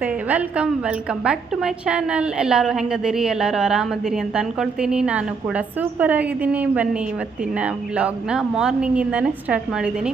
ನಮಸ್ತೆ. Welcome welcome back to my channel ಎಲ್ಲರೂ ಹೆಂಗದಿರಿ? ಎಲ್ಲರೂ ಆರಾಮದಿರಿ ಅಂತ ಅಂದ್ಕೊಳ್ತೀನಿ ನಾನು ಕೂಡ ಸೂಪರ್ ಆಗಿದ್ದೀನಿ. ಬನ್ನಿ ಇವತ್ತಿನ ವ್ಲಾಗ್ನ ಮಾರ್ನಿಂಗಿಂದನೇ ಸ್ಟಾರ್ಟ್ ಮಾಡಿದ್ದೀನಿ.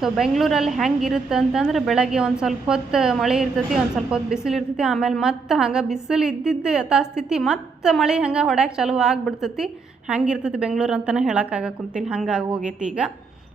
ಸೊ ಬೆಂಗಳೂರಲ್ಲಿ ಹೆಂಗಿರುತ್ತೆ ಅಂತಂದ್ರೆ ಬೆಳಗ್ಗೆ ಒಂದು ಸ್ವಲ್ಪ ಹೊತ್ತು ಮಳೆ ಇರ್ತೈತಿ, ಒಂದು ಸ್ವಲ್ಪ ಹೊತ್ತು ಬಿಸಿಲು ಇರ್ತೈತಿ. ಆಮೇಲೆ ಮತ್ತೆ ಹಂಗೆ ಬಿಸಿಲು ಇದ್ದಿದ್ದು ಯಥಾಸ್ಥಿತಿ ಮತ್ತೆ ಮಳೆ ಹಂಗೆ ಹೊಡ್ಯಾಕೆ ಚಾಲು ಆಗಿಬಿಡ್ತೈತಿ. ಹೆಂಗಿರ್ತೈತಿ ಬೆಂಗಳೂರು ಅಂತಲೇ ಹೇಳೋಕ್ಕಾಗ ಕುಂತಿಲ್ಲ ಹಂಗಾಗಿ ಹೋಗೈತಿ ಈಗ.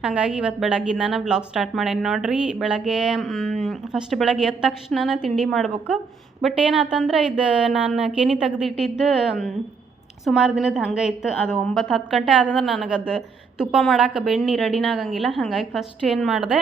ಹಾಗಾಗಿ ಇವತ್ತು ಬೆಳಗ್ಗಿಂದ ವ್ಲಾಗ್ ಸ್ಟಾರ್ಟ್ ಮಾಡೇನಿ ನೋಡ್ರಿ. ಬೆಳಗ್ಗೆ ಫಸ್ಟ್ ಬೆಳಗ್ಗೆ ಎದ್ದ ತಕ್ಷಣ ತಿಂಡಿ ಮಾಡ್ಬೇಕು. ಬಟ್ ಏನಾತಂದ್ರೆ ಇದು ನಾನು ಕೆನಿ ತೆಗೆದಿಟ್ಟಿದ್ದು ಸುಮಾರು ದಿನದ ಹಂಗೆ ಇತ್ತು. ಅದು ಒಂಬತ್ತು ಹತ್ತು ಗಂಟೆ ಆದಂದ್ರೆ ನನಗದು ತುಪ್ಪ ಮಾಡೋಕೆ ಬೆಣ್ಣೆ ರೆಡಿನ ಆಗಂಗಿಲ್ಲ ಹಾಗಾಗಿ ಫಸ್ಟ್ ಏನು ಮಾಡಿದೆ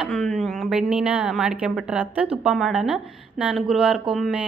ಬೆಣ್ಣಿನ ಮಾಡ್ಕೊಂಬಿಟ್ರತ್ತು ತುಪ್ಪ ಮಾಡೋಣ ನಾನು ಗುರುವಾರಕ್ಕೊಮ್ಮೆ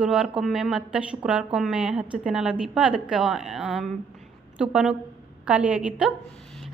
ಗುರುವಾರಕ್ಕೊಮ್ಮೆ ಮತ್ತು ಶುಕ್ರವಾರಕ್ಕೊಮ್ಮೆ ಹಚ್ಚುತ್ತೇನಲ್ಲ ದೀಪ. ಅದಕ್ಕೆ ತುಪ್ಪನೂ ಖಾಲಿಯಾಗಿತ್ತು.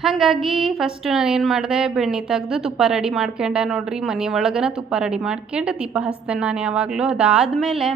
ಹಾಗಾಗಿ ಫಸ್ಟ್ ನಾನು ಏನು ಮಾಡಿದೆ, ಬೆಣ್ಣೆ ತೆಗೆದು ತುಪ್ಪ ರೆಡಿ ಮಾಡ್ಕೊಂಡೆ ನೋಡ್ರಿ, ಮನೆ ಒಳಗನ ತುಪ್ಪ ರೆಡಿ ಮಾಡ್ಕೊಂಡು ದೀಪ ಹಚ್ತೇನೆ ನಾನು ಯಾವಾಗಲೂ. ಅದಾದಮೇಲೆ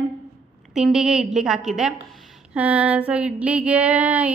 ತಿಂಡಿಗೆ ಇಡ್ಲಿಗೆ ಹಾಕಿದ್ದೆ. ಸೊ ಇಡ್ಲಿಗೆ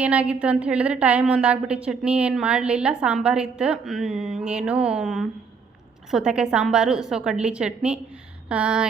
ಏನಾಗಿತ್ತು ಅಂತ ಹೇಳಿದ್ರೆ ಟೈಮ್ ಒಂದಾಗ್ಬಿಟ್ಟು ಚಟ್ನಿ ಏನು ಮಾಡಲಿಲ್ಲ ಸಾಂಬಾರಿತ್ತು ಏನು ಸೌತೆಕಾಯಿ ಸಾಂಬಾರು ಸೊ ಕಡ್ಲಿ ಚಟ್ನಿ.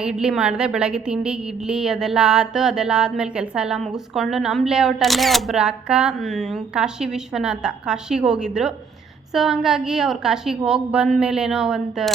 ಇಡ್ಲಿ ಮಾಡಿದೆ, ಬೆಳಗ್ಗೆ ತಿಂಡಿಗೆ ಇಡ್ಲಿ ಅದೆಲ್ಲ ಆತು. ಅದೆಲ್ಲ ಆದಮೇಲೆ ಕೆಲಸ ಎಲ್ಲ ಮುಗಿಸ್ಕೊಂಡು ನಮ್ಮ ಲೇಔಟಲ್ಲೇ ಒಬ್ಬರು ಅಕ್ಕ ಕಾಶಿ ವಿಶ್ವನಾಥ, ಕಾಶಿಗೆ ಹೋಗಿದ್ರು. ಸೊ ಹಂಗಾಗಿ ಅವ್ರು ಕಾಶಿಗೆ ಹೋಗಿ ಬಂದಮೇಲೇನೋ ಒಂದು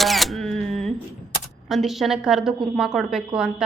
ಒಂದಿಷ್ಟು ಜನಕ್ಕೆ ಕರೆದು ಕುಂಕುಮ ಕೊಡಬೇಕು ಅಂತ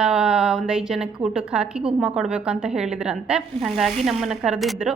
ಒಂದು ಐದು ಜನಕ್ಕೆ ಊಟಕ್ಕೆ ಹಾಕಿ ಕುಂಕುಮ ಕೊಡಬೇಕು ಅಂತ ಹೇಳಿದ್ರಂತೆ. ಹಾಗಾಗಿ ನಮ್ಮನ್ನು ಕರೆದಿದ್ರು.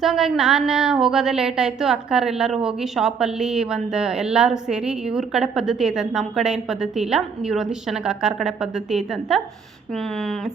ಸೊ ಹಂಗಾಗಿ ನಾನು ಹೋಗೋದೇ ಲೇಟ್ ಆಯಿತು. ಅಕ್ಕರೆಲ್ಲರೂ ಹೋಗಿ ಶಾಪಲ್ಲಿ ಒಂದು ಎಲ್ಲರೂ ಸೇರಿ ಇವ್ರ ಕಡೆ ಪದ್ಧತಿ ಐತಂತ ನಮ್ಮ ಕಡೆ ಏನು ಪದ್ಧತಿ ಇಲ್ಲ. ಇವ್ರು ಒಂದಿಷ್ಟು ಜನಕ್ಕೆ ಅಕ್ಕಾರ ಕಡೆ ಪದ್ಧತಿ ಐತಂತ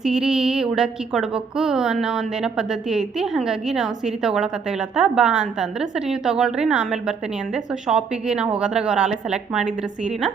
ಸೀರೆ ಉಡಕ್ಕಿ ಕೊಡಬೇಕು ಅನ್ನೋ ಒಂದೇನೋ ಪದ್ಧತಿ ಐತಿ. ಹಾಗಾಗಿ ನಾವು ಸೀರೆ ತೊಗೊಳಕತ್ತೇಳತ್ತ ಬಾ ಅಂತಂದ್ರೆ ಸರಿ, ನೀವು ತೊಗೊಳ್ರಿ, ನಾ ಆಮೇಲೆ ಬರ್ತೀನಿ ಅಂದೆ. ಸೊ ಶಾಪಿಗೆ ನಾವು ಹೋಗೋದ್ರಾಗ ಅವ್ರು ಆಲೇ ಸೆಲೆಕ್ಟ್ ಮಾಡಿದ್ರು ಸೀರೆನ.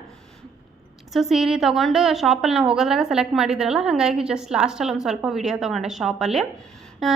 ಸೊ ಸೀರೆ ತೊಗೊಂಡು ಶಾಪಲ್ಲಿ ನಾವು ಹೋಗೋದ್ರಾಗ ಸೆಲೆಕ್ಟ್ ಮಾಡಿದ್ರಲ್ಲ, ಹಾಗಾಗಿ ಜಸ್ಟ್ ಲಾಸ್ಟಲ್ಲಿ ಒಂದು ಸ್ವಲ್ಪ ವಿಡಿಯೋ ತೊಗೊಂಡೆ ಶಾಪಲ್ಲಿ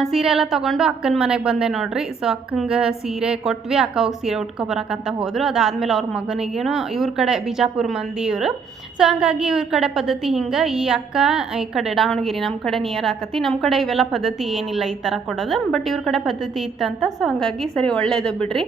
ಸೀರೆ ಎಲ್ಲ ತೊಗೊಂಡು ಅಕ್ಕನ ಮನೆಗೆ ಬಂದೆ ನೋಡ್ರಿ. ಸೊ ಅಕ್ಕಂಗೆ ಸೀರೆ ಕೊಟ್ವಿ, ಅಕ್ಕ ಹೋಗಿ ಸೀರೆ ಉಟ್ಕೊ ಬರೋಕ್ಕಂತ ಹೋದರು. ಅದಾದಮೇಲೆ ಅವ್ರ ಮಗನಿಗೇನೋ ಇವ್ರ ಕಡೆ ಬಿಜಾಪುರ ಮಂದಿ ಇವರು. ಸೊ ಹಂಗಾಗಿ ಇವ್ರ ಕಡೆ ಪದ್ಧತಿ ಹಿಂಗೆ. ಈ ಅಕ್ಕ, ಈ ಕಡೆ ದಾವಣಗೆರೆ ನಮ್ಮ ಕಡೆ ನಿಯರ್ ಆಕತಿ. ನಮ್ಮ ಕಡೆ ಇವೆಲ್ಲ ಪದ್ಧತಿ ಏನಿಲ್ಲ ಈ ಥರ ಕೊಡೋದು. ಬಟ್ ಇವ್ರ ಕಡೆ ಪದ್ಧತಿ ಇತ್ತಂತ ಸೊ ಹಂಗಾಗಿ ಸರಿ ಒಳ್ಳೇದು ಬಿಡ್ರಿ.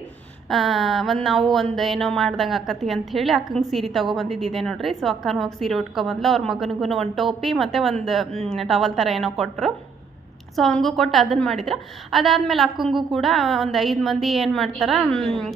ಒಂದು ನಾವು ಒಂದು ಏನೋ ಮಾಡ್ದಂಗೆ ಆಕತಿ ಅಂತ ಹೇಳಿ ಅಕ್ಕಂಗೆ ಸೀರೆ ತೊಗೊಬಂದಿದ್ದಿದೆ ನೋಡ್ರಿ. ಸೊ ಅಕ್ಕನ ಹೋಗಿ ಸೀರೆ ಉಟ್ಕೊಬಂದ್ಲು ಅವ್ರ ಮಗನಿಗೂ ಒಂದು ಟೋಪಿ ಮತ್ತು ಒಂದು ಟವಲ್ ಥರ ಏನೋ ಕೊಟ್ಟರು ಸೊ ಅವನಿಗೂ ಕೊಟ್ಟು ಅದನ್ನು ಮಾಡಿದ್ರು. ಅದಾದಮೇಲೆ ಅಕ್ಕಂಗೂ ಕೂಡ ಒಂದು ಐದು ಮಂದಿ ಏನು ಮಾಡ್ತಾರೆ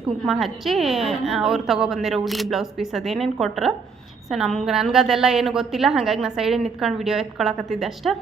ಕುಂಕುಮ ಹಚ್ಚಿ ಅವ್ರು ತೊಗೊಬಂದಿರೋ ಉಡಿ ಬ್ಲೌಸ್ ಪೀಸ್ ಅದೇನೇನು ಕೊಟ್ಟರು ಸೊ ನಮ್ಗೆ ನನಗದೆಲ್ಲ ಏನು ಗೊತ್ತಿಲ್ಲ ಹಾಗಾಗಿ ನಾನು ಸೈಡಿಗೆ ನಿಂತ್ಕೊಂಡು ವಿಡಿಯೋ ಎತ್ಕೊಳಕತ್ತಿದ್ದೆ ಅಷ್ಟೆ.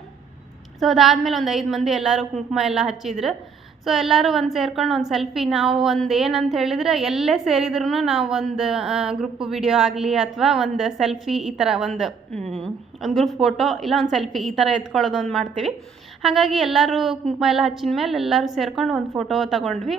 ಸೊ ಅದಾದಮೇಲೆ ಒಂದು ಐದು ಮಂದಿ ಎಲ್ಲರೂ ಕುಂಕುಮ ಎಲ್ಲ ಹಚ್ಚಿದ್ರು. ಸೊ ಎಲ್ಲರೂ ಒಂದು ಸೇರ್ಕೊಂಡು ಒಂದು ಸೆಲ್ಫಿ ನಾವು ಒಂದು ಏನಂತ ಹೇಳಿದ್ರೆ ಎಲ್ಲೇ ಸೇರಿದ್ರು ನಾವು ಒಂದು ಗ್ರೂಪ್ ವಿಡಿಯೋ ಆಗಲಿ ಅಥವಾ ಒಂದು ಸೆಲ್ಫಿ ಈ ಥರ ಒಂದು ಒಂದು ಗ್ರೂಪ್ ಫೋಟೋ ಇಲ್ಲ ಒಂದು ಸೆಲ್ಫಿ ಈ ಥರ ಎತ್ಕೊಳ್ಳೋದು ಒಂದು ಮಾಡ್ತೀವಿ. ಹಾಗಾಗಿ ಎಲ್ಲರೂ ಕುಂಕುಮ ಎಲ್ಲ ಹಚ್ಚಿದ ಮೇಲೆ ಎಲ್ಲರೂ ಸೇರ್ಕೊಂಡು ಒಂದು ಫೋಟೋ ತಗೊಂಡ್ವಿ.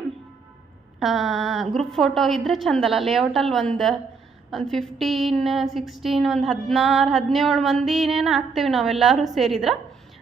ಗ್ರೂಪ್ ಫೋಟೋ ಇದ್ದರೆ ಚಂದಲ್ಲ ಲೇಔಟಲ್ಲಿ ಒಂದು ಒಂದು ಫಿಫ್ಟೀನ್ ಸಿಕ್ಸ್ಟೀನ್ ಒಂದು ಹದಿನಾರು, ಹದಿನೇಳು ಮಂದಿನೇನೋ ಆಗ್ತೀವಿ ನಾವೆಲ್ಲರೂ ಸೇರಿದ್ರೆ.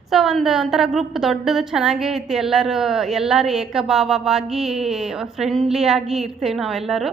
ಸೊ ಒಂದು ಒಂಥರ ಗ್ರೂಪ್ ದೊಡ್ಡದು ಚೆನ್ನಾಗೇ ಐತಿ, ಎಲ್ಲರೂ ಎಲ್ಲರೂ ಏಕಭಾವವಾಗಿ ಫ್ರೆಂಡ್ಲಿಯಾಗಿ ಇರ್ತೀವಿ ನಾವೆಲ್ಲರೂ.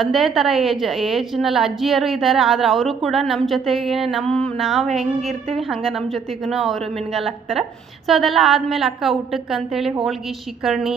ಒಂದೇ ಥರ ಏಜ್ ಏಜ್ನಲ್ಲಿ ಅಜ್ಜಿಯರು ಇದ್ದಾರೆ ಆದರೆ ಅವರು ಕೂಡ ನಮ್ಮ ಜೊತೆಗೆ ನಮ್ಮ ನಾವು ಹೆಂಗಿರ್ತೀವಿ ಹಂಗೆ ನಮ್ಮ ಜೊತೆಗೂ ಅವರು ಮಿನ್ಗಲ್ ಹಾಕ್ತಾರೆ ಸೊ ಅದೆಲ್ಲ ಆದಮೇಲೆ ಅಕ್ಕ ಊಟಕ್ಕೆ ಅಂತೇಳಿ ಹೋಳ್ಗೆ, ಶಿಕರ್ಣಿ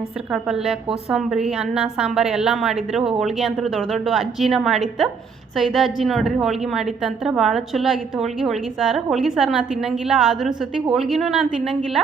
ಹೆಸ್ರು ಕಾಳು ಪಲ್ಯ, ಕೋಸಂಬರಿ, ಅನ್ನ, ಸಾಂಬಾರು ಎಲ್ಲ ಮಾಡಿದ್ರು. ಹೋಳ್ಗೆ ಅಂತೂ ದೊಡ್ಡ ದೊಡ್ಡ ಅಜ್ಜಿನ ಮಾಡಿತ್ತು. ಸೊ ಇದು ಅಜ್ಜಿ ನೋಡ್ರಿ ಹೋಳ್ಗೆ ಮಾಡಿತ್ತಂತ್ರ ಭಾಳ ಚಲೋ ಆಗಿತ್ತು ಹೋಳ್ಗೆ ಹೋಳ್ಗೆ ಸಾರು. ಹೋಳ್ಗೆ ಸಾರು ನಾನು ತಿನ್ನಂಗಿಲ್ಲ, ಆದರೂ ಸತಿ ಹೋಳ್ಗಿನೂ ನಾನು ತಿನ್ನಂಗಿಲ್ಲ.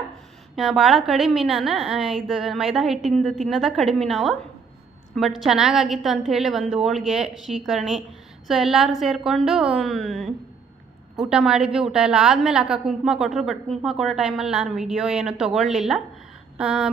ಭಾಳ ಕಡಿಮೆ ನಾನು ಇದು ಮೈದಾ ಹಿಟ್ಟಿಂದು ತಿನ್ನೋದ ಕಡಿಮೆ ನಾವು. ಬಟ್ ಚೆನ್ನಾಗಾಗಿತ್ತು ಅಂಥೇಳಿ ಒಂದು ಹೋಳ್ಗೆ ಶೀಕರ್ಣಿ ಸೊ ಎಲ್ಲರೂ ಸೇರಿಕೊಂಡು ಊಟ ಮಾಡಿದ್ವಿ. ಊಟ ಎಲ್ಲ ಆದಮೇಲೆ ಅಕ್ಕ ಕುಂಕುಮ ಕೊಟ್ಟರು ಬಟ್ ಕುಂಕುಮ ಕೊಡೋ ಟೈಮಲ್ಲಿ ನಾನು ವಿಡಿಯೋ ಏನು ತೊಗೊಳ್ಳಿಲ್ಲ.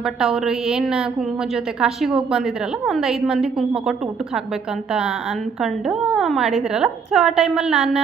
ಬಟ್ ಅವರು ಏನು ಕುಂಕುಮ ಜೊತೆ ಕಾಶಿಗೆ ಹೋಗಿ ಬಂದಿದ್ರಲ್ಲ, ಒಂದು ಐದು ಮಂದಿ ಕುಂಕುಮ ಕೊಟ್ಟು ಊಟಕ್ಕೆ ಹಾಕಬೇಕಂತ ಅಂದ್ಕೊಂಡು ಮಾಡಿದ್ರಲ್ಲ. ಸೊ ಆ ಟೈಮಲ್ಲಿ ನಾನು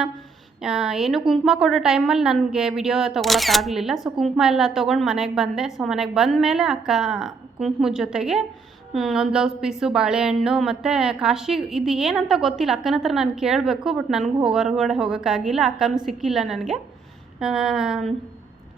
ಏನು ಕುಂಕುಮ ಕೊಡೋ ಟೈಮಲ್ಲಿ ನನಗೆ ವಿಡಿಯೋ ತೊಗೊಳಕ್ಕಾಗಲಿಲ್ಲ ಸೊ ಕುಂಕುಮ ಎಲ್ಲ ತೊಗೊಂಡು ಮನೆಗೆ ಬಂದೆ. ಸೊ ಮನೆಗೆ ಬಂದ ಮೇಲೆ ಅಕ್ಕ ಕುಂಕುಮದ ಜೊತೆಗೆ ಒಂದು ಬ್ಲೌಸ್ ಪೀಸು ಬಾಳೆಹಣ್ಣು ಮತ್ತು ಕಾಶಿ. ಇದು ಏನಂತ ಗೊತ್ತಿಲ್ಲ. ಅಕ್ಕನ ಹತ್ರ ನಾನು ಕೇಳಬೇಕು ಬಟ್ ನನಗೂ ಹೊರಗಡೆ ಹೋಗೋಕ್ಕಾಗಿಲ್ಲ. ಅಕ್ಕನೂ ಸಿಕ್ಕಿಲ್ಲ ನನಗೆ.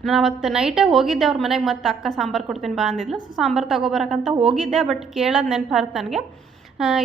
ನಾನು ಅವತ್ತು ನೈಟೇ ಹೋಗಿದ್ದೆ ಅವ್ರ ಮನೆಗೆ, ಮತ್ತೆ ಅಕ್ಕ ಸಾಂಬಾರು ಕೊಡ್ತೀನಿ ಬಾ ಅಂದಿದ್ಲು. ಸೊ ಸಾಂಬಾರು ತಗೋಬರಕ್ಕಂತ ಹೋಗಿದ್ದೆ ಬಟ್ ಕೇಳೋದು ನೆನಪಾರ್ತು ನನಗೆ.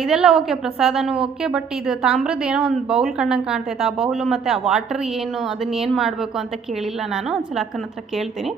ಇದೆಲ್ಲ ಓಕೆ, ಪ್ರಸಾದನೂ ಓಕೆ ಬಟ್ ಇದು ತಾಮ್ರದ ಏನೋ ಒಂದು ಬೌಲ್ ಕಂಡಂಗೆ ಕಾಣ್ತೈತೆ. ಆ ಬೌಲು ಮತ್ತು ಆ ವಾಟರ್ ಏನು ಅದನ್ನ ಏನು ಮಾಡಬೇಕು ಅಂತ ಕೇಳಿಲ್ಲ ನಾನು. ಒಂದ್ಸಲ ಅಕ್ಕನ ಹತ್ರ ಕೇಳ್ತೀನಿ.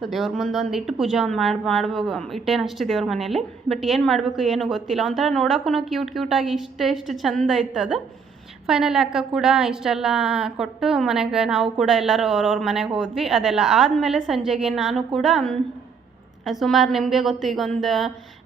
ಸೊ ದೇವ್ರ ಮುಂದೆ ಒಂದು ಇಟ್ಟು ಪೂಜೆ ಒಂದು ಮಾಡಿ, ಮಾಡ್ಬೋದು. ಇಟ್ಟೇನು ಅಷ್ಟೇ ದೇವ್ರ ಮನೆಯಲ್ಲಿ. ಬಟ್ ಏನು ಮಾಡಬೇಕು, ಏನು ಗೊತ್ತಿಲ್ಲ. ಒಂಥರ ನೋಡೋಕ್ಕೂ ಕ್ಯೂಟ್ ಕ್ಯೂಟಾಗಿ ಇಷ್ಟೇ, ಇಷ್ಟು ಚಂದ ಇತ್ತು ಅದು. ಫೈನಲಿ ಅಕ್ಕ ಕೂಡ ಇಷ್ಟೆಲ್ಲ ಕೊಟ್ಟು ಮನೆಗೆ, ನಾವು ಕೂಡ ಎಲ್ಲರೂ ಅವ್ರವ್ರ ಮನೆಗೆ ಹೋದ್ವಿ. ಅದೆಲ್ಲ ಆದಮೇಲೆ ಸಂಜೆಗೆ ನಾನು ಕೂಡ ಸುಮಾರು ನಿಮಗೆ ಗೊತ್ತು ಈಗ ಒಂದು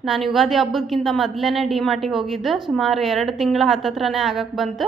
ನಾನು ಯುಗಾದಿ ಹಬ್ಬಕ್ಕಿಂತ ಮೊದಲೇ ಡಿ ಮಾರ್ಟಿಗೆ ಹೋಗಿದ್ದು. ಸುಮಾರು ಎರಡು ತಿಂಗಳ ಹತ್ತತ್ರನೇ ಆಗಕ್ಕೆ ಬಂತು.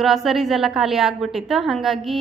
ಗ್ರಾಸರೀಸ್ ಎಲ್ಲ ಖಾಲಿ ಆಗಿಬಿಟ್ಟಿತ್ತು. ಹಾಗಾಗಿ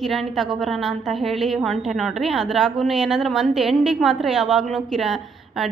ಕಿರಾಣಿ ತಗೊಬರೋಣ ಅಂತ ಹೇಳಿ ಹೊಂಟೆ ನೋಡ್ರಿ. ಅದ್ರಾಗೂ ಏನಂದ್ರೆ ಮಂತ್ ಎಂಡಿಗೆ ಮಾತ್ರ ಯಾವಾಗಲೂ ಕಿರಾ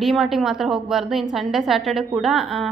ಡಿ ಮಾರ್ಟಿಗೆ ಮಾತ್ರ ಹೋಗಬಾರ್ದು. ಇನ್ನು ಸಂಡೇ ಸ್ಯಾಟರ್ಡೆ ಕೂಡ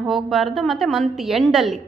ಹೋಗಬಾರ್ದು. ಮತ್ತು ಮಂತ್ ಎಂಡಲ್ಲಿ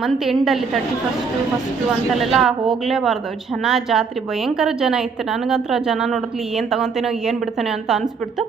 ಮಂತ್ ಎಂಡಲ್ಲಿ ತರ್ಟಿ ಫಸ್ಟು ಫಸ್ಟು ಅಂತಲ್ಲೆಲ್ಲ ಹೋಗಲೇಬಾರ್ದು. ಜನ, ಜಾತ್ರೆ, ಭಯಂಕರ ಜನ ಇತ್ತು. ನನಗಂತೂ ಆ ಜನ ನೋಡಿದ್ಲಿ ಏನು ತಗೊತೀನೋ, ಏನು ಬಿಡ್ತಾನೆ ಅಂತ ಅನಿಸ್ಬಿಡ್ತು.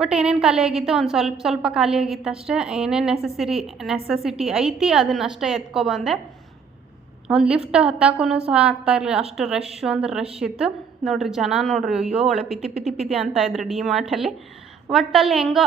ಬಟ್ ಏನೇನು ಖಾಲಿ ಆಗಿತ್ತು? ಒಂದು ಸ್ವಲ್ಪ ಸ್ವಲ್ಪ ಖಾಲಿ ಆಗಿತ್ತು ಅಷ್ಟೇ. ಏನೇನು ನೆಸೆಸರಿ ನೆಸಸಿಟಿ ಐತಿ, ಅದನ್ನಷ್ಟೇ ಎತ್ಕೊಬಂದೆ. ಒಂದು ಲಿಫ್ಟ್ ಹತ್ತಾಕೂ ಸಹ ಆಗ್ತಾ ಇರಲಿಲ್ಲ. ಅಷ್ಟು ರಶ್ ಅಂದ್ರೆ ರಶ್ ಇತ್ತು. ನೋಡ್ರಿ ಜನ ನೋಡ್ರಿ, ಅಯ್ಯೋ, ಒಳ್ಳೆ ಪಿತಿ ಪಿತಿ ಪಿತಿ ಅಂತ ಇದ್ರು ಡಿ ಮಾರ್ಟಲ್ಲಿ ಒಟ್ಟಲ್ಲಿ ಹೆಂಗೋ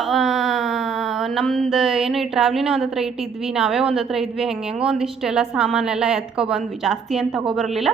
ನಮ್ದು ಏನು ಈ ಟ್ರಾವ್ಲಿನೇ ಒಂದು ಹತ್ರ ಇಟ್ಟಿದ್ವಿ, ನಾವೇ ಒಂದು ಹತ್ರ ಇದ್ವಿ, ಹೆಂಗೆ ಹೆಂಗೋ ಒಂದಿಷ್ಟೆಲ್ಲ ಸಾಮಾನೆಲ್ಲ ಎತ್ಕೊಬಂದ್ವಿ. ಜಾಸ್ತಿ ಏನು ತಗೊಬರಲಿಲ್ಲ.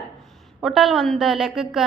ಒಟ್ಟಲ್ಲಿ ಒಂದು ಲೆಕ್ಕಕ್ಕೆ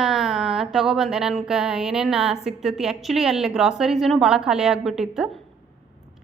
ತೊಗೊಬಂದೆ. ನನ್ಗೆ ಏನೇನು ಸಿಗ್ತೈತಿ. ಆ್ಯಕ್ಚುಲಿ ಅಲ್ಲಿ ಗ್ರಾಸರೀಸೂ ಭಾಳ ಖಾಲಿ ಆಗಿಬಿಟ್ಟಿತ್ತು.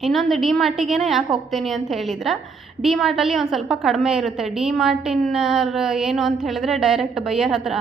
ಇನ್ನೊಂದು ಡಿ ಮಾರ್ಟಿಗೇನೆ ಯಾಕೆ ಹೋಗ್ತೀನಿ ಅಂತ ಹೇಳಿದ್ರೆ? ಡಿ ಮಾರ್ಟಲ್ಲಿ ಒಂದು ಸ್ವಲ್ಪ ಕಡಿಮೆ ಇರುತ್ತೆ. ಡಿ ಮಾರ್ಟಿನರ್ ಏನು ಅಂತ ಹೇಳಿದ್ರೆ ಡೈರೆಕ್ಟ್ ಬೈಯರ್ ಹತ್ರ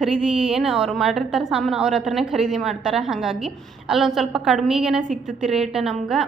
ಖರೀದಿ ಏನು ಅವ್ರು ಮಾಡಿರ್ತಾರೆ ಸಾಮಾನು ಅವ್ರ ಹತ್ರನೇ ಖರೀದಿ ಮಾಡ್ತಾರೆ. ಹಾಗಾಗಿ ಅಲ್ಲೊಂದು ಸ್ವಲ್ಪ ಕಡಿಮೆಗೇ ಸಿಗ್ತೈತಿ ರೇಟ್ ನಮ್ಗೆ.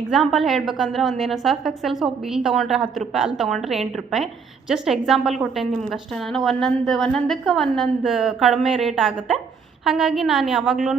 ಎಕ್ಸಾಂಪಲ್ ಹೇಳ್ಬೇಕಂದ್ರೆ ಒಂದೇನೋ ಸರ್ಫ್ ಎಕ್ಸೆಲ್ ಸೋಪ್ ಇಲ್ಲಿ ತೊಗೊಂಡ್ರೆ ಹತ್ತು ರೂಪಾಯಿ, ಅಲ್ಲಿ ತೊಗೊಂಡ್ರೆ ಎಂಟು ರೂಪಾಯಿ. ಜಸ್ಟ್ ಎಕ್ಸಾಂಪಲ್ ಕೊಟ್ಟೇನೆ ನಿಮ್ಗೆ ಅಷ್ಟೇ ನಾನು. ಒಂದೊಂದು, ಒಂದೊಂದಕ್ಕೆ ಒಂದೊಂದು ಕಡಿಮೆ ರೇಟ್ ಆಗುತ್ತೆ. ಹಾಗಾಗಿ ನಾನು ಯಾವಾಗ್ಲೂ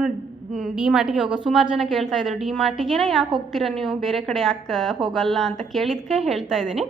ಡಿ ಮಾರ್ಟಿಗೆ ಹೋಗೋ ಸುಮಾರು ಜನ ಕೇಳ್ತಾ ಇದ್ದರು ಡಿ ಮಾರ್ಟಿಗೇನೆ ಯಾಕೆ ಹೋಗ್ತೀರಾ ನೀವು? ಬೇರೆ ಕಡೆ ಯಾಕೆ ಹೋಗಲ್ಲ ಅಂತ ಕೇಳಿದ್ಕೆ ಹೇಳ್ತಾ ಇದ್ದೀನಿ.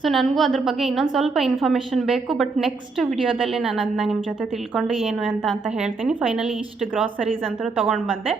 ಸೊ ನನಗೂ ಅದ್ರ ಬಗ್ಗೆ ಇನ್ನೊಂದು ಸ್ವಲ್ಪ ಇನ್ಫಾರ್ಮೇಷನ್ ಬೇಕು, ಬಟ್ ನೆಕ್ಸ್ಟ್ ವಿಡಿಯೋದಲ್ಲಿ ನಾನು ಅದನ್ನ ನಿಮ್ಮ ಜೊತೆ ತಿಳ್ಕೊಂಡು ಏನು ಅಂತ ಅಂತ ಹೇಳ್ತೀನಿ. ಫೈನಲಿ ಇಷ್ಟು ಗ್ರಾಸರೀಸ್ ಅಂತೂ ತೊಗೊಂಡು ಬಂದೆ.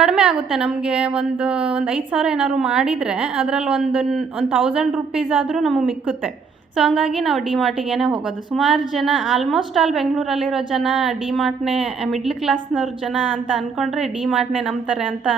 ಕಡಿಮೆ ಆಗುತ್ತೆ ನಮಗೆ. ಒಂದು ಒಂದು ಐದು ಸಾವಿರ ಏನಾದ್ರು ಮಾಡಿದರೆ ಅದರಲ್ಲಿ ಒಂದು ಒಂದು ತೌಸಂಡ್ ರುಪೀಸ್ ಆದರೂ ನಮಗೆ ಮಿಕ್ಕುತ್ತೆ. ಸೊ ಹಂಗಾಗಿ ನಾವು ಡಿ ಮಾರ್ಟಿಗೇನೆ ಹೋಗೋದು. ಸುಮಾರು ಜನ ಆಲ್ಮೋಸ್ಟ್ ಆಲ್ ಬೆಂಗಳೂರಲ್ಲಿರೋ ಜನ ಡಿ ಮಾರ್ಟ್ನೇ ಮಿಡ್ಲ್ ಕ್ಲಾಸ್ನವ್ರ ಜನ ಅಂತ ಅಂದ್ಕೊಂಡ್ರೆ ಡಿ ಮಾರ್ಟ್ನೇ ನಂಬ್ತಾರೆ ಅಂತ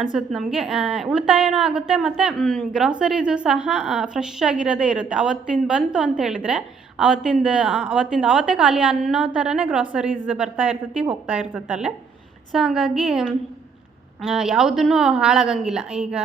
ಅನ್ಸುತ್ತೆ ನಮಗೆ. ಉಳಿತಾಯನೂ ಆಗುತ್ತೆ ಮತ್ತು ಗ್ರಾಸರೀಸು ಸಹ ಫ್ರೆಶ್ ಆಗಿರೋದೇ ಇರುತ್ತೆ. ಅವತ್ತಿಂದ ಬಂತು ಅಂತ ಹೇಳಿದರೆ, ಅವತ್ತಿಂದ ಅವತ್ತಿಂದ, ಅವತ್ತೇ ಖಾಲಿ ಅನ್ನೋ ಥರನೇ ಗ್ರಾಸರೀಸ್ ಬರ್ತಾ ಇರ್ತೈತಿ, ಹೋಗ್ತಾ ಇರ್ತೈತಲ್ಲೇ ಸೊ ಹಂಗಾಗಿ ಯಾವುದನ್ನು ಹಾಳಾಗಂಗಿಲ್ಲ. ಈಗ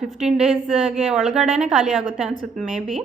ಫಿಫ್ಟೀನ್ ಡೇಸ್ಗೆ ಒಳಗಡೆನೇ ಖಾಲಿ ಆಗುತ್ತೆ ಅನ್ಸುತ್ತೆ ಮೇ ಬಿ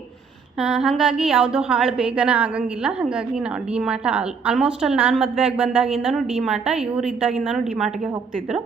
ಹಾಗಾಗಿ ಯಾವುದು ಹಾಳು ಬೇಗನೆ ಆಗಂಗಿಲ್ಲ. ಹಾಗಾಗಿ ನಾವು ಡಿ ಮಾರ್ಟ ಆಲ್ ಆಲ್ಮೋಸ್ಟ್ ಅಲ್ಲಿ ನಾನು ಮದುವೆ ಆಗಿ ಬಂದಾಗಿಂದನೂ ಡಿ ಮಾರ್ಟ ಇವ್ರು ಇದ್ದಾಗಿಂದನೂ ಡಿ ಹೋಗ್ತಿದ್ರು.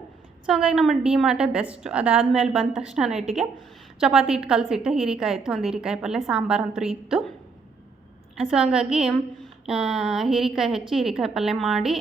ಸೊ ಹಂಗಾಗಿ ನಮ್ಮ ಡಿ ಮಾರ್ಟೇ ಬೆಸ್ಟ್. ಅದಾದಮೇಲೆ ಬಂದ ತಕ್ಷಣ ನೈಟಿಗೆ ಚಪಾತಿ ಇಟ್ಟು ಕಲಸಿಟ್ಟೆ. ಹೀರಿಕಾಯಿ ಇತ್ತು, ಒಂದು ಹೀರಿಕಾಯಿ ಪಲ್ಯ, ಸಾಂಬಾರು ಅಂತೂ ಇತ್ತು. ಸೊ ಹಂಗಾಗಿ ಹೀರಿಕಾಯಿ ಹೆಚ್ಚಿ ಹೀರಿಕಾಯಿ ಪಲ್ಯ ಮಾಡಿ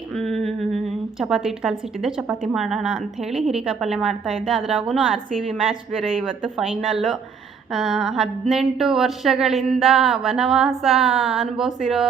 ಚಪಾತಿ ಇಟ್ಟು ಕಲಸಿಟ್ಟಿದ್ದೆ. ಚಪಾತಿ ಮಾಡೋಣ ಅಂಥೇಳಿ ಹೀರಿಕಾಯಿ ಪಲ್ಯ ಮಾಡ್ತಾಯಿದ್ದೆ ಅದ್ರಾಗೂ ಆರ್ ಸಿ ವಿ ಮ್ಯಾಚ್ ಬೇರೆ ಇವತ್ತು, ಫೈನಲ್ಲು. ಹದಿನೆಂಟು ವರ್ಷಗಳಿಂದ ವನವಾಸ ಅನುಭವಿಸಿರೋ,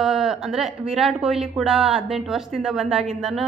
ಅಂದರೆ ವಿರಾಟ್ ಕೊಹ್ಲಿ ಕೂಡ ಹದಿನೆಂಟು ವರ್ಷದಿಂದ ಬಂದಾಗಿಂದನೂ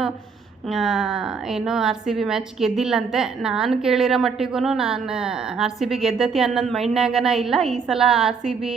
ಏನು ಆರ್ ಸಿ ಬಿ ಮ್ಯಾಚ್ ಗೆದ್ದಿಲ್ಲಂತೆ. ನಾನು ಕೇಳಿರೋ ಮಟ್ಟಿಗೂ ನಾನು ಆರ್ ಸಿ ಬಿ ಗೆದ್ದತಿ ಅನ್ನೋದು ಮೈಂಡ್ನಾಗನ ಇಲ್ಲ. ಈ ಸಲ ಆರ್ ಸಿ ಬಿ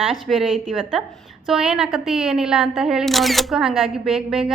ಮ್ಯಾಚ್ ಬೇರೆ ಐತಿ ಇವತ್ತು. ಸೊ ಏನಾಕತಿ ಏನಿಲ್ಲ ಅಂತ ಹೇಳಿ ನೋಡಬೇಕು. ಹಾಗಾಗಿ ಬೇಗ ಬೇಗ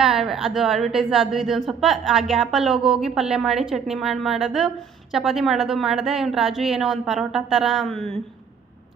ಅದು ಅಡ್ವರ್ಟೈಸ್ ಅದು ಇದು ಒಂದು ಸ್ವಲ್ಪ ಆ ಗ್ಯಾಪಲ್ಲಿ ಹೋಗಿ ಹೋಗಿ ಪಲ್ಯ ಮಾಡಿ ಚಟ್ನಿ ಮಾಡಿ ಮಾಡೋದು. ಚಪಾತಿ ಮಾಡೋದು ಮಾಡಿದೆ ಇವ್ನು ರಾಜು ಏನೋ ಒಂದು ಪರೋಟ ಥರ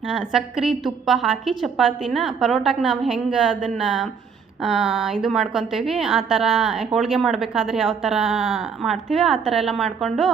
ಸಕ್ಕರೆ ಸಕ್ರೆ ತುಪ್ಪ ಹಾಕಿ ಚಪಾತಿನ ಪರೋಟಕ್ಕೆ ನಾವು ಹೆಂಗೆ ಅದನ್ನು ಇದು ಮಾಡ್ಕೊತೀವಿ, ಆ ಥರ ಹೋಳಿಗೆ ಮಾಡಬೇಕಾದ್ರೆ ಯಾವ ಥರ ಮಾಡ್ತೀವಿ, ಆ ಥರ ಎಲ್ಲ ಮಾಡಿಕೊಂಡು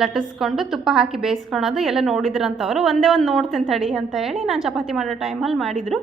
ಲಟ್ಟಿಸ್ಕೊಂಡು ತುಪ್ಪ ಹಾಕಿ ಬೇಯಿಸ್ಕೊಳೋದು ಎಲ್ಲ ನೋಡಿದ್ರಂತವರು, ಒಂದೇ ಒಂದು ನೋಡ್ತೀನಿ ತಡಿ ಅಂತ ಹೇಳಿ ನಾನು ಚಪಾತಿ ಮಾಡೋ ಟೈಮಲ್ಲಿ ಮಾಡಿದರು.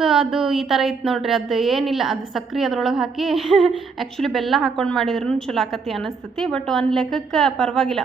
ಸೊ ಅದು ಈ ಥರ ಇತ್ತು ನೋಡ್ರಿ, ಅದು ಏನಿಲ್ಲ, ಅದು ಸಕ್ರೆ ಅದ್ರೊಳಗೆ ಹಾಕಿ ಆ್ಯಕ್ಚುಲಿ ಬೆಲ್ಲ ಹಾಕ್ಕೊಂಡು ಮಾಡಿದ್ರು ಚಲೋ ಆಕತಿ ಅನ್ನಿಸ್ತತಿ ಬಟ್ ಒಂದು ಲೆಕ್ಕಕ್ಕೆ ಪರವಾಗಿಲ್ಲ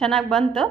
ಚೆನ್ನಾಗಿ ಬಂತು.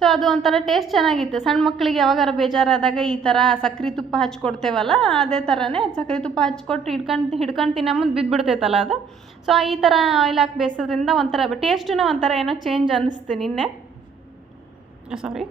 ಸೊ ಅದು ಒಂಥರ ಟೇಸ್ಟ್ ಚೆನ್ನಾಗಿತ್ತು. ಸಣ್ಣ ಮಕ್ಕಳಿಗೆ ಯಾವಾಗಾರ ಬೇಜಾರಾದಾಗ ಈ ಥರ ಸಕ್ರೆ ತುಪ್ಪ ಹಚ್ಕೊಡ್ತೇವಲ್ಲ ಅದೇ ಥರನೇ ಸಕ್ರೆ ತುಪ್ಪ ಹಚ್ಕೊಟ್ಟು ಹಿಡ್ಕೊಂಡು ಹಿಡ್ಕೊಂಡು ತಿನ್ನೋ ಮುಂದೆ ಬಿದ್ದುಬಿಡ್ತೈತಲ್ಲ ಅದು. ಸೊ ಈ ಥರ ಆಯಿಲ್ ಹಾಕಿ ಬೇಯಿಸೋದ್ರಿಂದ ಒಂಥರ ಟೇಸ್ಟೂ ಒಂಥರ ಏನೋ ಚೇಂಜ್ ಅನ್ನಿಸ್ತು ನಿನ್ನೆ. ಸಾರಿ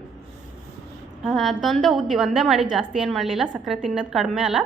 ಅದೊಂದೇ ಉದ್ದಿ, ಒಂದೇ ಮಾಡಿ ಜಾಸ್ತಿ ಏನು ಮಾಡಲಿಲ್ಲ, ಸಕ್ಕರೆ ತಿನ್ನೋದು ಕಡಿಮೆ ಅಲ್ಲ.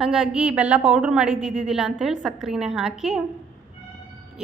ಹಾಗಾಗಿ ಬೆಲ್ಲ ಪೌಡ್ರ್ ಮಾಡಿದ್ದಿದ್ದಿಲ್ಲ ಅಂಥೇಳಿ ಸಕ್ಕರೆನೇ ಹಾಕಿ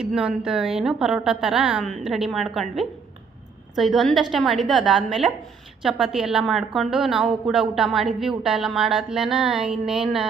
ಇದನ್ನೊಂದು ಏನು ಪರೋಟ ಥರ ರೆಡಿ ಮಾಡ್ಕೊಂಡ್ವಿ. ಸೊ ಇದೊಂದಷ್ಟೇ ಮಾಡಿದ್ದು. ಅದಾದಮೇಲೆ ಚಪಾತಿ ಎಲ್ಲ ಮಾಡಿಕೊಂಡು ನಾವು ಕೂಡ ಊಟ ಮಾಡಿದ್ವಿ. ಊಟ ಎಲ್ಲ ಮಾಡಾದ್ಲೇನ ಇನ್ನೇನು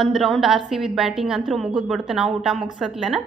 ಒಂದು round R C with batting ಅಂತೂ ಮುಗಿದ್ಬಿಡ್ತು ನಾವು ಊಟ ಮುಗಿಸತ್ಲೇನ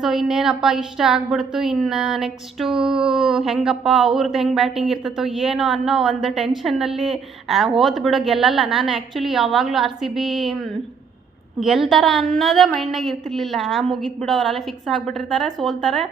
ಸೊ ಇನ್ನೇನಪ್ಪ, ಇಷ್ಟ ಆಗ್ಬಿಡ್ತು. ಇನ್ನು ನೆಕ್ಸ್ಟು ಹೆಂಗಪ್ಪ ಅವ್ರದ್ದು ಹೆಂಗೆ ಬ್ಯಾಟಿಂಗ್ ಇರ್ತೈತೋ ಏನೋ ಅನ್ನೋ ಒಂದು ಟೆನ್ಷನ್ನಲ್ಲಿ ಹೋದ್ ಬಿಡೋ, ಗೆಲ್ಲಲ್ಲ. ನಾನು ಆ್ಯಕ್ಚುಲಿ ಯಾವಾಗಲೂ ಆರ್ ಸಿ ಬಿ ಗೆಲ್ತಾರ ಅನ್ನೋದೇ ಮೈಂಡ್ನಾಗ ಇರ್ತಿರ್ಲಿಲ್ಲ. ಮುಗೀತು ಬಿಡು, ಅವರಲ್ಲೇ ಫಿಕ್ಸ್ ಆಗಿಬಿಟ್ಟಿರ್ತಾರೆ, ಸೋಲ್ತಾರೆ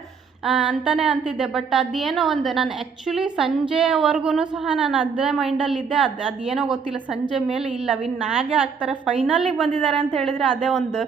ಅಂತಲೇ ಅಂತಿದ್ದೆ. ಬಟ್ ಅದೇನೋ ಒಂದು, ನಾನು ಆ್ಯಕ್ಚುಲಿ ಸಂಜೆವರೆಗೂ ಸಹ ನಾನು ಅದೇ ಮೈಂಡಲ್ಲಿದ್ದೆ ಅದು, ಅದೇನೋ ಗೊತ್ತಿಲ್ಲ, ಸಂಜೆ ಮೇಲೆ ಇಲ್ಲ. ವಿನ್ ಆಗೇ ಆಗ್ತಾರೆ ಫೈನಲಿಗೆ ಬಂದಿದ್ದಾರೆ ಅಂತ ಹೇಳಿದರೆ ಅದೇ ಒಂದು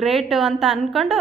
ಗ್ರೇಟ್ ಅಂತ ಅಂದ್ಕೊಂಡು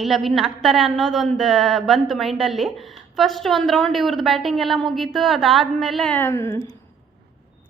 ಇಲ್ಲ ವಿನ್ ಆಗ್ತಾರೆ ಅನ್ನೋದೊಂದು ಬಂತು ಮೈಂಡಲ್ಲಿ ಫಸ್ಟ್ ಒಂದು ರೌಂಡ್ ಇವ್ರದ್ದು ಬ್ಯಾಟಿಂಗ್ ಎಲ್ಲ ಮುಗೀತು. ಅದಾದಮೇಲೆ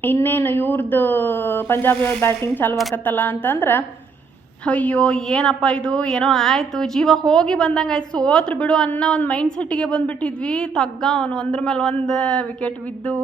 ಇನ್ನೇನು ಇವ್ರದ್ದು ಪಂಜಾಬ್ ಬ್ಯಾಟಿಂಗ್ ಚಾಲುವಾಕತ್ತಲ್ಲ ಅಂತಂದ್ರೆ, ಅಯ್ಯೋ, ಏನಪ್ಪ ಇದು? ಏನೋ ಆಯಿತು. ಜೀವ ಹೋಗಿ ಬಂದಂಗೆ ಆಯ್ತು. ಸೋತ್ರು ಬಿಡು ಅನ್ನೋ ಒಂದು ಮೈಂಡ್ ಸೆಟ್ಟಿಗೆ ಬಂದುಬಿಟ್ಟಿದ್ವಿ. ತಗ್ಗ ಅವನು ಒಂದ್ರ ಮೇಲೆ ಒಂದು ವಿಕೆಟ್ ಬಿದ್ದು.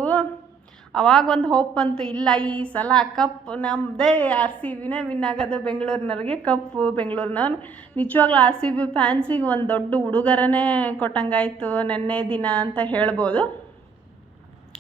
ಅವಾಗ ಒಂದು ಹೋಪ್ ಬಂತು, ಇಲ್ಲ ಈ ಸಲ ಕಪ್ ನಮ್ಮದೇ ಆರ್ ಸಿ ಬಿನೇ ವಿನ್ ಆಗೋದು ಬೆಂಗಳೂರಿನವ್ರಿಗೆ. ಕಪ್ಪು ಬೆಂಗಳೂರಿನವ್ರು ನಿಜವಾಗ್ಲೂ ಆರ್ ಸಿ ಬಿ ಫ್ಯಾನ್ಸಿಗೆ ಒಂದು ದೊಡ್ಡ ಉಡುಗೊರೆನೇ ಕೊಟ್ಟಂಗಾಯಿತು, ನೆನ್ನೆ ದಿನ ಅಂತ ಹೇಳ್ಬೋದು.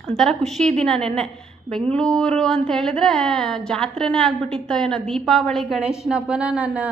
ಒಂಥರ ಖುಷಿ ದಿನ ನೆನ್ನೆ. ಬೆಂಗಳೂರು ಅಂತ ಹೇಳಿದ್ರೆ ಜಾತ್ರೆನೇ ಆಗಿಬಿಟ್ಟಿತ್ತು ಏನೋ ದೀಪಾವಳಿ ಗಣೇಶನ ಹಬ್ಬನ ನಾನು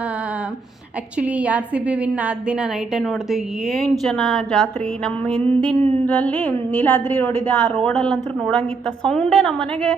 actually R C B win ಆದ ದಿನ ನೈಟೇ ನೋಡಿದೆ, ಏನು ಜನ ಜಾತ್ರೆ. ನಮ್ಮ ಹಿಂದಿನರಲ್ಲಿ ನೀಲಾದ್ರಿ ರೋಡ್ ಇದೆ, ಆ ರೋಡಲ್ಲಂತೂ ನೋಡಂಗಿತ್ತ. ಸೌಂಡೇ ನಮ್ಮ ಮನೆಗೆ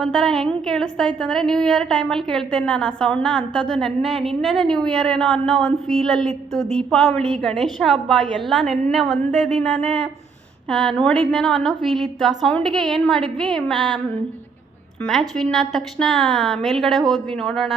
ಒಂಥರ ಹೆಂಗೆ ಕೇಳಿಸ್ತಾ ಇತ್ತು ಅಂದರೆ ನ್ಯೂ ಇಯರ್ ಟೈಮಲ್ಲಿ ಕೇಳ್ತೇನೆ ನಾನು ಆ ಸೌಂಡ್ನ ಅಂಥದ್ದು ನೆನ್ನೆ, ನಿನ್ನೆನೇ ನ್ಯೂ ಇಯರ್ ಏನೋ ಅನ್ನೋ ಒಂದು ಫೀಲಲ್ಲಿತ್ತು ದೀಪಾವಳಿ, ಗಣೇಶ ಹಬ್ಬ, ಎಲ್ಲ ನೆನ್ನೆ ಒಂದೇ ದಿನವೇ ನೋಡಿದ್ನೇನೋ ಅನ್ನೋ ಫೀಲ್ ಇತ್ತು. ಆ ಸೌಂಡಿಗೆ ಏನು ಮಾಡಿದ್ವಿ? ಮ್ಯಾಮ್ ಮ್ಯಾಚ್ ವಿನ್ ಆದ ತಕ್ಷಣ ಮೇಲ್ಗಡೆ ಹೋದ್ವಿ. ನೋಡೋಣ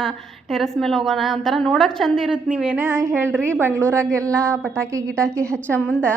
ಟೆರಸ್ ಮೇಲೆ ಹೋಗೋಣ ಒಂಥರ ನೋಡೋಕೆ ಚಂದ ಇರುತ್ತೆ ನೀವೇನೇ ಹೇಳ್ರಿ. ಬೆಂಗಳೂರಾಗೆಲ್ಲ ಪಟಾಕಿ ಗಿಟಾಕಿ ಹಚ್ಚೋ ಮುಂದೆ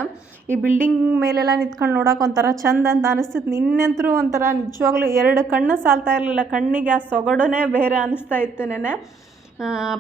ಈ ಬಿಲ್ಡಿಂಗ್ ಮೇಲೆಲ್ಲ ನಿಂತ್ಕೊಂಡು ನೋಡೋಕೆ ಒಂಥರ ಚಂದ ಅಂತ ಅನಿಸ್ತಿತ್ತು ನಿನ್ನೆಂತರೂ ಒಂಥರ ನಿಜವಾಗ್ಲೂ ಎರಡು ಕಣ್ಣು ಸಾಲ್ತಾ ಇರಲಿಲ್ಲ. ಕಣ್ಣಿಗೆ ಆ ಸೊಗಡನೇ ಬೇರೆ ಅನಿಸ್ತಾ ಇತ್ತು ನೆನೆ.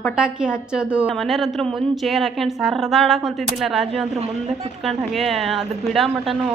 ಪಟಾಕಿ ಹಚ್ಚೋದು. ಮನೆಯವ್ರಂತೂ ಮುಂದೆ ಚೇರ್ ಸರದಾಡಕ್ಕೆ ಹೊಂತಿದ್ದಿಲ್ಲ. ರಾಜು ಅಂತೂ ಮುಂದೆ ಕುತ್ಕೊಂಡು ಹಾಗೆ ಅದು ಬಿಡೋ ಮಟನೂ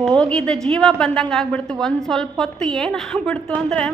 ಹೋಗಿದ್ದ ಜೀವ ಬಂದಂಗೆ ಆಗ್ಬಿಡ್ತು. ಒಂದು ಸ್ವಲ್ಪ ಹೊತ್ತು ಏನಾಗ್ಬಿಡ್ತು ಅಂದರೆ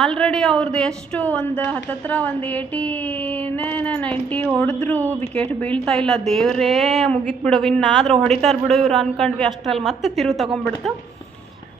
ಆಲ್ರೆಡಿ ಅವ್ರದ್ದು ಎಷ್ಟು ಒಂದು ಹತ್ತತ್ರ ಒಂದು ಏಯ್ಟಿನೇ, ನೈಂಟಿ ಹೊಡೆದ್ರು. ವಿಕೆಟ್ ಬೀಳ್ತಾ ಇಲ್ಲ. ದೇವರೇ ಮುಗೀತು ಬಿಡು. ಇನ್ನಾದರೂ ಹೊಡಿತಾರೆ ಬಿಡು ಇವ್ರು ಅಂದ್ಕೊಂಡ್ವಿ ಅಷ್ಟರಲ್ಲಿ ಮತ್ತೆ ತಿರುವು ತೊಗೊಂಡ್ಬಿಡ್ತು.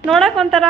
ನೋಡಕ್ಕೆ ಒಂಥರ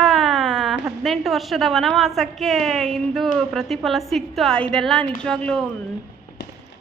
ಹದಿನೆಂಟು ವರ್ಷದ ವನವಾಸಕ್ಕೆ ಇಂದು ಪ್ರತಿಫಲ ಸಿಕ್ತು. ಇದೆಲ್ಲ ನಿಜವಾಗ್ಲೂ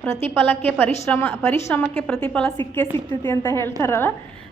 ಪ್ರತಿಫಲಕ್ಕೆ ಪರಿಶ್ರಮ, ಪರಿಶ್ರಮಕ್ಕೆ ಪ್ರತಿಫಲ ಸಿಕ್ಕೇ ಸಿಗ್ತೈತಿ ಅಂತ ಹೇಳ್ತಾರಲ್ಲ.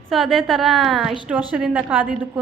ಸೊ ಅದೇ ಥರ ಇಷ್ಟು ವರ್ಷದಿಂದ ಕಾದಿದ್ದಕ್ಕೂ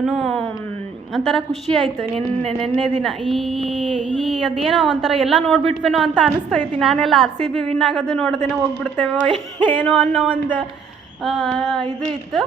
ಒಂಥರ ಖುಷಿ ಆಯಿತು. ನಿನ್ನೆ ನಿನ್ನೆ ದಿನ ಈ ಈ ಅದೇನೋ ಒಂಥರ ಎಲ್ಲ ನೋಡ್ಬಿಟ್ವೇನೋ ಅಂತ ಅನಿಸ್ತೈತಿ ನಾನೆಲ್ಲ ಆರ್ ಸಿ ಬಿ ವಿನ್ ಆಗೋದು ನೋಡ್ದೇನೋ ಹೋಗ್ಬಿಡ್ತೇವೋ ಏನೋ ಅನ್ನೋ ಒಂದು ಇದು ಇತ್ತು.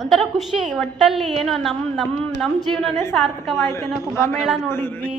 ಒಂಥರ ಖುಷಿ. ಒಟ್ಟಲ್ಲಿ ಏನೋ ನಮ್ಮ ನಮ್ಮ ನಮ್ಮ ಜೀವನನೇ ಸಾರ್ಥಕವಾಯ್ತೇನೋ ಕುಂಭಮೇಳ ನೋಡಿದ್ವಿ.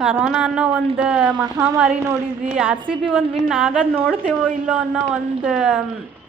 ಕರೋನಾ ಅನ್ನೋ ಒಂದು ಮಹಾಮಾರಿ ನೋಡಿದ್ವಿ. ಆರ್ ಸಿ ಬಿ ಒಂದು ವಿನ್ ಆಗೋದು ನೋಡ್ತೇವೋ ಇಲ್ಲೋ ಅನ್ನೋ ಒಂದು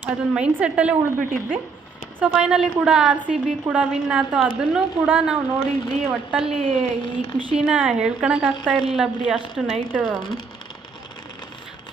ಅದೊಂದು ಮೈಂಡ್ ಸೆಟ್ಟಲ್ಲೇ ಉಳ್ಬಿಟ್ಟಿದ್ವಿ ಸೊ ಫೈನಲಿ ಕೂಡ ಆರ್ ಸಿ ಬಿ ಕೂಡ ವಿನ್ ಆಯ್ತು. ಅದನ್ನು ಕೂಡ ನಾವು ನೋಡಿದ್ವಿ. ಒಟ್ಟಲ್ಲಿ ಈ ಖುಷಿನ ಹೇಳ್ಕೊಳಕ್ಕಾಗ್ತಾ ಇರಲಿಲ್ಲ ಬಿಡಿ. ಅಷ್ಟು ನೈಟು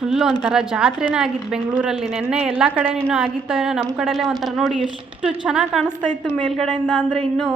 ಫುಲ್ಲು ಒಂಥರ ಜಾತ್ರೆನೇ ಆಗಿತ್ತು ಬೆಂಗಳೂರಲ್ಲಿ. ನಿನ್ನೆ ಎಲ್ಲ ಕಡೆ ಇನ್ನೂ ಆಗಿತ್ತೋ ಏನೋ ನಮ್ಮ ಕಡೆಯಲ್ಲೇ ಒಂಥರ ನೋಡಿ ಎಷ್ಟು ಚೆನ್ನಾಗಿ ಕಾಣಿಸ್ತಾ ಇತ್ತು ಮೇಲ್ಗಡೆಯಿಂದ ಅಂದರೆ ಇನ್ನೂ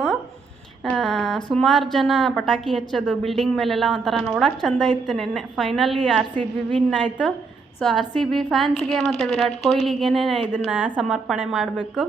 ಸುಮಾರು ಜನ ಪಟಾಕಿ ಹಚ್ಚೋದು ಬಿಲ್ಡಿಂಗ್ ಮೇಲೆಲ್ಲ ಒಂಥರ ನೋಡೋಕೆ ಚೆಂದ ಇತ್ತು ನಿನ್ನೆ. Finally R C B win ಆಯಿತು. ಸೊ ಆರ್ ಸಿ ಬಿ ಫ್ಯಾನ್ಸ್ಗೆ ಮತ್ತು ವಿರಾಟ್ ಕೊಹ್ಲಿಗೇ ಇದನ್ನು ಸಮರ್ಪಣೆ ಮಾಡಬೇಕು.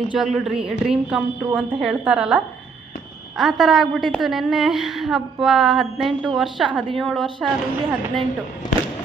ನಿಜವಾಗ್ಲೂ ಡ್ರೀ ಡ್ರೀಮ್ ಕಮ್ ಟ್ರೂ ಅಂತ ಹೇಳ್ತಾರಲ್ಲ. ಆ ಥರ ಆಗ್ಬಿಟ್ಟಿತ್ತು ನಿನ್ನೆ. ಹಬ್ಬ ಹದಿನೆಂಟು ವರ್ಷ, ಹದಿನೇಳು ವರ್ಷ ಅದರಲ್ಲಿ ಹದಿನೆಂಟು.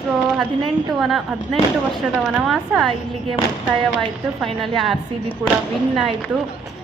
ಸೊ ಹದಿನೆಂಟು ವನ, ಹದಿನೆಂಟು ವರ್ಷದ ವನವಾಸ ಇಲ್ಲಿಗೆ ಮುಕ್ತಾಯವಾಯಿತು. ಫೈನಲಿ ಆರ್ ಸಿ ಬಿ ಕೂಡ ವಿನ್ ಆಯಿತು.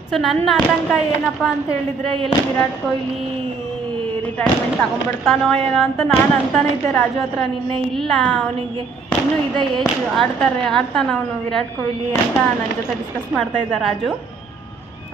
ಸೊ ನನ್ನ ಆತಂಕ ಏನಪ್ಪ ಅಂತ ಹೇಳಿದರೆ, ಎಲ್ಲಿ ವಿರಾಟ್ ಕೊಹ್ಲಿ ರಿಟೈರ್ಮೆಂಟ್ ತಗೊಂಡ್ಬಿಡ್ತಾನೋ ಏನೋ ಅಂತ ನಾನು ಅಂತಾನೆ ಇದ್ದೆ. ರಾಜು ಹತ್ರ ನಿನ್ನೆ ಇಲ್ಲ, ಅವನಿಗೆ ಇನ್ನೂ ಇದೆ ಏಜ್ ಆಡ್ತಾರೆ, ಆಡ್ತಾನೆ ಅವನು ವಿರಾಟ್ ಕೊಹ್ಲಿ ಅಂತ ನನ್ನ ಜೊತೆ ಡಿಸ್ಕಸ್ ಮಾಡ್ತಾ ಇದ್ದ ರಾಜು.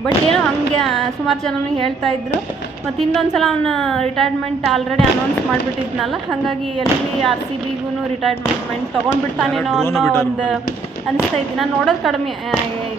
ಬಟ್ ಏನೋ ಹಂಗೆ ಸುಮಾರು ಜನನೂ ಹೇಳ್ತಾ ಇದ್ರು. ಮತ್ತು ಇನ್ನೊಂದು ಸಲ ಅವನು ರಿಟೈರ್ಮೆಂಟ್ ಆಲ್ರೆಡಿ ಅನೌನ್ಸ್ ಮಾಡಿಬಿಟ್ಟಿದ್ನಲ್ಲ ಹಾಗಾಗಿ ಎಲ್ಲಿ ಆರ್ ಸಿ ಬಿಗೂ ರಿಟೈರ್ಮೆಂಟ್ ತೊಗೊಂಡ್ಬಿಡ್ತಾನೇನೋ ಅನ್ನೋ ಒಂದು ಅನಿಸ್ತಾ ಇತ್ತು ನಾನು ನೋಡೋದು ಕಡಿಮೆ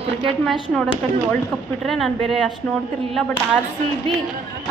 ಕ್ರಿಕೆಟ್ ಮ್ಯಾಚ್ ನೋಡೋದು ಕಡಿಮೆ ವರ್ಲ್ಡ್ ಕಪ್ ಬಿಟ್ಟರೆ ನಾನು ಬೇರೆ ಅಷ್ಟು ನೋಡ್ತಿರ್ಲಿಲ್ಲ ಬಟ್ ಆರ್ ಸಿ ಬಿ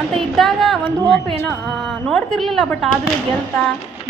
ಅಂತ ಇದ್ದಾಗ ಒಂದು ಹೋಪ್ ಏನೋ ನೋಡ್ತಿರ್ಲಿಲ್ಲ ಬಟ್ ಆದರೂ ಗೆಲ್ತಾ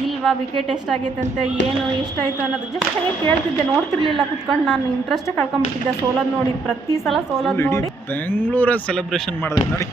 ಇಲ್ವಾ ವಿಕೆಟ್ ಎಷ್ಟಾಗೈತಂತೆ ಏನು ಎಷ್ಟಾಯಿತು ಅನ್ನೋದು ಜಸ್ಟ್ ಹಾಗೆ ಕೇಳ್ತಿದ್ದೆ ನೋಡ್ತಿರ್ಲಿಲ್ಲ ಕುತ್ಕೊಂಡು ನಾನು ಇಂಟ್ರೆಸ್ಟೇ ಕಳ್ಕೊಂಡ್ಬಿಟ್ಟಿದ್ದೆ ಸೋಲೋದು ನೋಡಿ ಪ್ರತಿ ಸಲ ಸೋಲೋದು ನೋಡಿ. ಬೆಂಗಳೂರ ಸೆಲೆಬ್ರೇಷನ್ ಮಾಡೋದು ನೋಡಿ.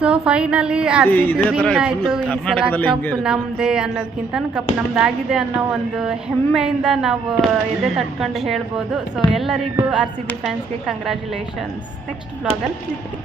ಸೊ ಫೈನಲಿ ಆರ್ ಸಿ ಇದೇ ಬಿ ವಿನ್ ಆಯಿತು ಈ ಸಲ ಕರ್ನಾಟಕದಲ್ಲಿ ಕಪ್. ನಮ್ಮದೇ ಅನ್ನೋದಕ್ಕಿಂತ ಕಪ್ ನಮ್ದಾಗಿದೆ ಅನ್ನೋ ಒಂದು ಹೆಮ್ಮೆಯಿಂದ ನಾವು ಎದೆ ತಟ್ಕೊಂಡು ಹೇಳ್ಬೋದು. ಸೊ ಎಲ್ಲರಿಗೂ ಆರ್ ಸಿ ಬಿ ಫ್ಯಾನ್ಸ್ಗೆ ಕಂಗ್ರ್ಯಾಚುಲೇಷನ್ಸ್ ನೆಕ್ಸ್ಟ್ ಬ್ಲಾಗಲ್ಲಿ ಸಿಗ್ತೀವಿ